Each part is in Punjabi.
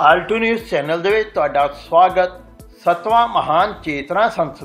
ਆਲਟੂ ਨਿਊਜ਼ ਚੈਨਲ ਦੇ ਵਿੱਚ ਤੁਹਾਡਾ ਸਵਾਗਤ। ਸਤਵਾਂ ਮਹਾਨ ਚੇਤਨਾ ਸੰਤ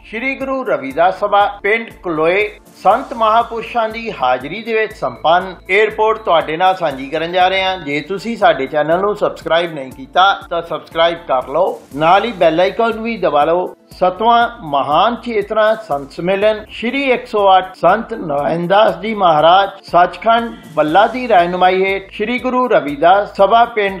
ਸ੍ਰੀ ਗੁਰੂ ਰਵਿਦਾਸ ਸਭਾ ਪਿੰਡ ਕਲੋਏ ਸੰਤ ਮਹਾਪੁਰਸ਼ਾਂ ਦੀ ਹਾਜ਼ਰੀ ਦੇ ਵਿੱਚ ਸੰਪੰਨ 에어ਪੋਰਟ ਤੁਹਾਡੇ ਨਾਲ ਸਾਂਝੀ ਕਰਨ ਜਾ ਰਹੇ ਹਾਂ। ਜੇ ਤੁਸੀਂ ਸਾਡੇ ਚੈਨਲ ਨੂੰ ਸਬਸਕ੍ਰਾਈਬ ਨਹੀਂ ਕੀਤਾ, ਤਾਂ ਸਬਸਕ੍ਰਾਈਬ ਕਰ ਲਓ। ਨਾਲ ਹੀ ਬੈਲ ਆਈਕਨ ਵੀ ਦਬਾ ਲਓ। ਸਤਵਾਂ ਮਹਾਨ ਚੇਤਨਾ ਸੰਤ ਸੰਮੇਲਨ ਸ੍ਰੀ 108 ਸੰਤ ਨਵੈਂਦਾਸ ਜੀ ਮਹਾਰਾਜ ਸੱਚਖੰਡ ਬੱਲਾ ਦੀ ਰਹਿਨੁਮਾਈ ਹੇਠ ਸ੍ਰੀ ਗੁਰੂ ਰਵਿਦਾਸ ਸਭਾ ਪਿੰਡ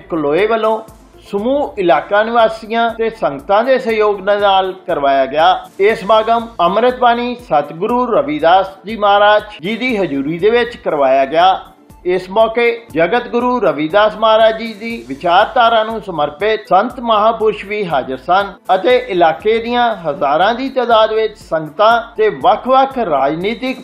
ਕਲੋਏ ਵੱਲੋਂ ਸਮੂਹ ਇਲਾਕਾ ਨਿਵਾਸੀਆਂ ਤੇ ਸੰਗਤਾਂ ਦੇ ਸਹਿਯੋਗ ਨਾਲ ਕਰਵਾਇਆ ਗਿਆ। ਇਹ ਸਮਾਗਮ ਅੰਮ੍ਰਿਤ ਬਾਣੀ ਸਤਿਗੁਰੂ ਰਵਿਦਾਸ ਜੀ ਮਹਾਰਾਜ ਜੀ ਦੀ ਹਜ਼ੂਰੀ ਦੇ ਵਿੱਚ ਕਰਵਾਇਆ ਗਿਆ। ਇਸ ਮੌਕੇ ਜਗਤ ਗੁਰੂ ਰਵਿਦਾਸ ਮਹਾਰਾਜ ਜੀ ਦੀ ਵਿਚਾਰਧਾਰਾ ਨੂੰ ਸਮਰਪਿਤ ਸੰਤ ਮਹਾਪੁਰਸ਼ ਵੀ ਹਾਜ਼ਰ ਸਨ ਅਤੇ ਇਲਾਕੇ ਦੀਆਂ ਹਜ਼ਾਰਾਂ ਦੀ ਤਾਦਾਦ ਵਿੱਚ ਸੰਗਤਾਂ ਤੇ ਵੱਖ-ਵੱਖ ਰਾਜਨੀਤਿਕ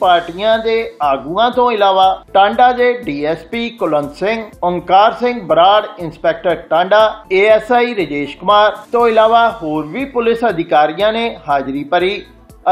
ਪਾਰਟੀਆਂ ਦੇ ਆਗੂਆਂ ਤੋਂ ਇਲਾਵਾ ਟਾਂਡਾ ਦੇ DSP Kulwant Singh Omkar Singh Brar, inspector Tanda, ASI Rajesh Kumar ਤੋਂ ਇਲਾਵਾ ਹੋਰ ਵੀ ਪੁਲਿਸ ਅਧਿਕਾਰੀਆਂ ਨੇ ਹਾਜ਼ਰੀ ਭਰੀ।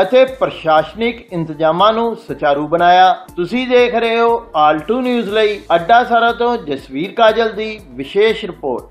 ਅਤੇ ਪ੍ਰਸ਼ਾਸਨਿਕ ਇੰਤਜ਼ਾਮਾਂ ਨੂੰ ਸੁਚਾਰੂ ਬਣਾਇਆ। ਤੁਸੀਂ ਦੇਖ ਰਹੇ ਹੋ ਆਲਟੂ ਨਿਊਜ਼ ਲਈ ਅੱਡਾ ਸਾਰਾ ਤੋਂ ਜਸਵੀਰ ਕਾਜਲ ਦੀ ਵਿਸ਼ੇਸ਼ ਰਿਪੋਰਟ।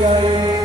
ਉੱਥੋਂ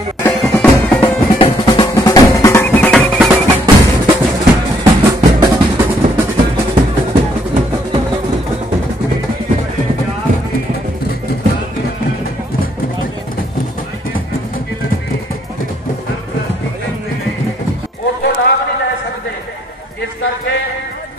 ਇਸ ਕਰਕੇ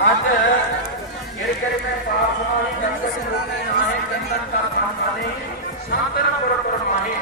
ਅੱਜ ਜਿਹੜੇ ਜਿਹੜੇ ਮੈਂ ਪਾਪ ਸਮਾਣੀ ਜਗਤ ਰੋਣੇ ਆਏ ਕੰਦਨ ਦਾ ਖਾਨਾ ਨਹੀਂ, ਸਾਧਨ ਪੁਰ ਪੁਰ ਮਾਹੀ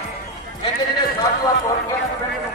ਕਹਿੰਦੇ ਜਿਹੜੇ ਸਾਧੂ ਆ ਪੁਰ ਕੇ ਪਿੰਡ ਨੂੰ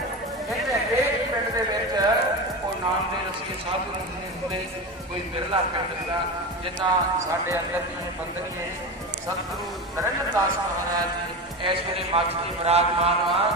ਕਹਿੰਦੇ ਹਰੇਕ ਪਿੰਡ ਦੇ ਵਿੱਚ ਉਹ ਨਾਮ ਦੇ ਰਸਤੇ ਸਾਧੂ ਨਹੀਂ ਹੁੰਦੇ ਕੋਈ ਬਿਰਲਾ ਪਿੰਡ ਦਾ ਜਿੱਦਾਂ ਸਾਡੇ ਅੰਦਰ ਦੀਆਂ ਬੰਦਗੀਆਂ ਸਤਿਗੁਰੂ ਨਰਿੰਦਰ ਦਾਸ ਮਹਾਰਾਜ ਜੀ ਇਸ ਵੇਲੇ ਮੱਝ ਦੀ ਬਰਾਜਮਾਨ ਆ।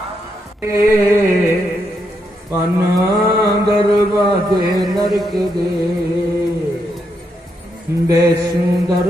ਪਨ ਦਰਵਾਜ਼ੇ ਨਰਕ ਦੇ। ਬੇ ਸੁੰਦਰ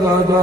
ਗਦਾ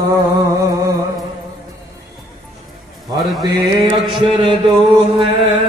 ਹਰ ਦੇ ਅਕਸ਼ਰ ਦੋ ਹੈ,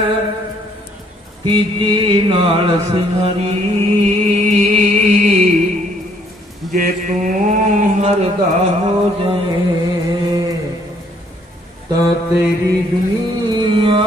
ਤੀਜੀ ਨਾਲ ਸਿਹਰੀ। ਜੇ ਤੂੰ ਹਰਦਾ ਹੋ ਜਾਏ, ਤਾਂ ਤੇਰੀ ਦੁਨੀਆ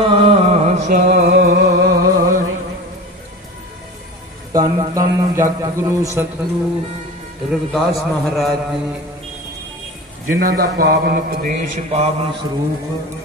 ਸਾਰੀ। ਤਨ ਤਨ ਜਗ ਗੁਰੂ ਸਤਿਗੁਰੂ ਰਵਿਦਾਸ ਮਹਾਰਾਜ ਜੀ, ਜਿਨ੍ਹਾਂ ਦਾ ਪਾਵਨ ਉਪਦੇਸ਼, ਪਾਵਨ ਸਰੂਪ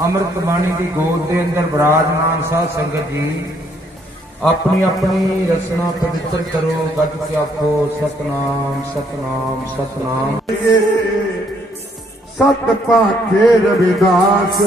ਅੰਮ੍ਰਿਤ ਬਾਣੀ ਦੀ ਗੋਦ ਦੇ ਅੰਦਰ ਬਰਾਜਮਾਨ ਸਾਧ ਸੰਗਤ ਜੀ, ਆਪਣੀ ਆਪਣੀ ਰਸਨਾ ਪਵਿੱਤਰ ਕਰੋ ਗੱਡ ਕੇ ਆਖੋ ਸਤਨਾਮ ਸਤਨਾਮ ਸਤਨਾਮ। ਸਤ ਪਾਖੇ ਰਵਿਦਾਸ,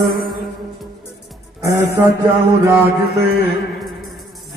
ਐਸਾ ਚਾਹੂ ਰਾਜ ਮੇ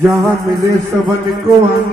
जहाँ मिले सबन को अन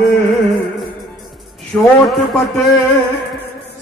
छोट बटे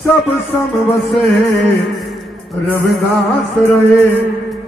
सब सम बसे। रविदास रहे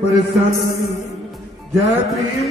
प्रसन्न। जय भीम,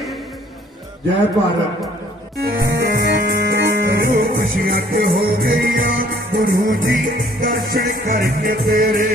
जय भारत। खुशियाँ तो हो गई गुरु जी दर्शन करके तेरे।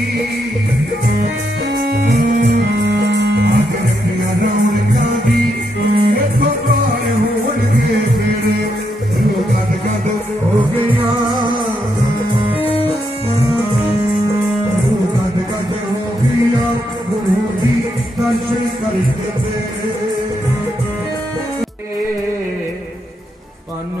ਪਨ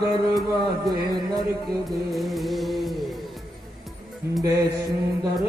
ਦਰਵਾਜ਼ੇ ਨਰਕ ਦੇ। ਬੇ ਸੁੰਦਰ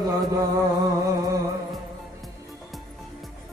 ਗਦਾ।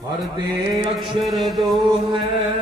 ਹਰ ਦੇ ਅਕਸ਼ਰ ਦੋ ਹੈ,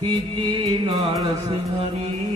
ਤੀਜੀ ਨਾਲ ਸਿਹਰੀ।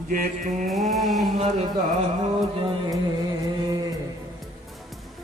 ਜੇ ਤੂੰ ਹਰਦਾ ਹੋ ਜਾਏ,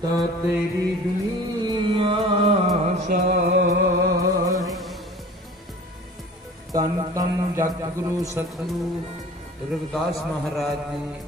ਤਾਂ ਤੇਰੀ ਦੁਨੀਆ ਸਾਰੀ ਤਨ ਤਨ ਜਗਗੁਰੂ ਸਤਿਗੁਰੂ ਰਵਿਦਾਸ ਮਹਾਰਾਜ ਜੀ,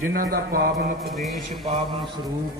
ਜਿਨ੍ਹਾਂ ਦਾ ਪਾਵਨ ਉਪਦੇਸ਼, ਪਾਵਨ ਸਰੂਪ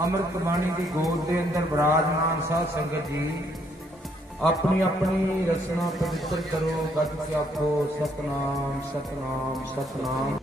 ਅੰਮ੍ਰਿਤ ਬਾਣੀ ਦੀ ਗੋਦ ਦੇ ਅੰਦਰ ਵਿਰਾਜਮਾਨ ਸਾਧ ਸੰਗਤ ਜੀ, ਆਪਣੀ ਆਪਣੀ ਰਸਨਾ ਪਵਿੱਤਰ ਕਰੋ ਗੱਜ ਕੇ ਆਖੋ ਸਤਨਾਮ ਸਤਨਾਮ ਸਤਨਾਮ।